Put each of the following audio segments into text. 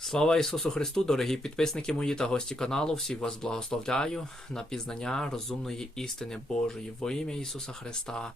Слава Ісусу Христу, дорогі підписники мої та гості каналу, всіх вас благословляю на пізнання розумної істини Божої во ім'я Ісуса Христа.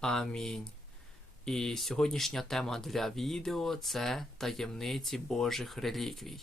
Амінь. І сьогоднішня тема для відео це таємниці Божих реліквій.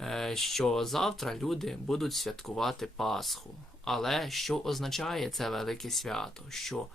Е, Що завтра люди будуть святкувати Пасху. Але що означає це велике свято? Що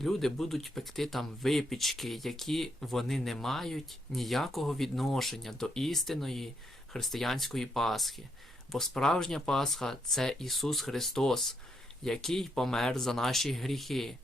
люди будуть пекти там випічки, які вони не мають ніякого відношення до істинної християнської Пасхи. Бо справжня Пасха це Ісус Христос, який помер за наші гріхи.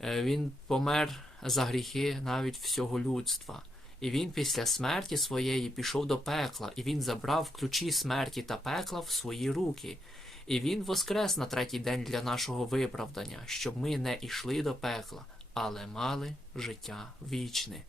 Е, Він помер за гріхи навіть всього людства. І він після смерті своєї пішов до пекла, і він забрав ключі смерті та пекла в свої руки. І він воскрес на третій день для нашого виправдання, щоб ми не йшли до пекла, але мали життя вічне.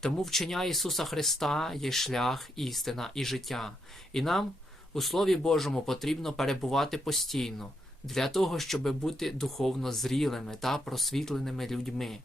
Тому вчення Ісуса Христа є шлях, істина і життя. І нам у Слові Божому потрібно перебувати постійно для того, щоб бути духовно зрілими та просвітленими людьми.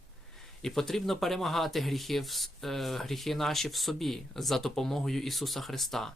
І потрібно перемагати гріхи, е, гріхи наші в собі за допомогою Ісуса Христа.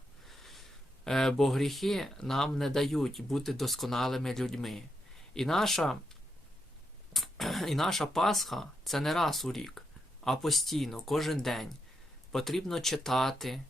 Е, бо гріхи нам не дають бути досконалими людьми. І наша, і наша Пасха це не раз у рік, а постійно, кожен день. Потрібно читати,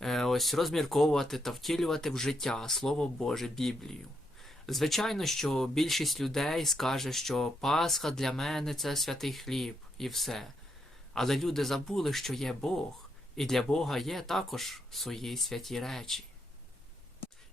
е, ось розмірковувати та втілювати в життя Слово Боже, Біблію. Звичайно, що більшість людей скаже, що Пасха для мене це святий хліб і все. Але люди забули, що є Бог, і для Бога є також свої святі речі.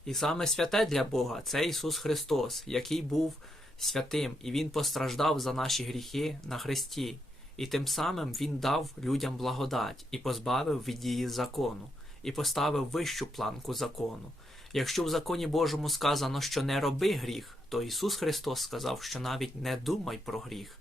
І саме святе для Бога це Ісус Христос, який був святим, і Він постраждав за наші гріхи на Христі, і тим самим Він дав людям благодать і позбавив від дії закону, і поставив вищу планку закону. Якщо в законі Божому сказано, що не роби гріх, то Ісус Христос сказав, що навіть не думай про гріх.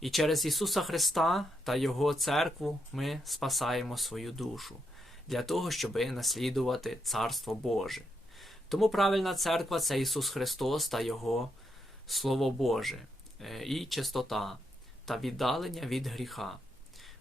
І через Ісуса Христа та Його церкву ми спасаємо свою душу для того, щоб наслідувати Царство Боже. Тому правильна церква це Ісус Христос та Його Слово Боже, е, і чистота та віддалення від гріха.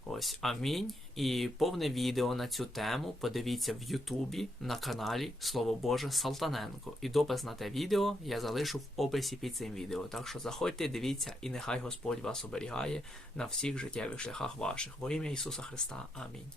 Ось амінь. І повне відео на цю тему подивіться в Ютубі на каналі Слово Боже Салтаненко. І допис на те відео я залишу в описі під цим відео. Так що заходьте, дивіться, і нехай Господь вас оберігає на всіх життєвих шляхах ваших. Во ім'я Ісуса Христа. Амінь.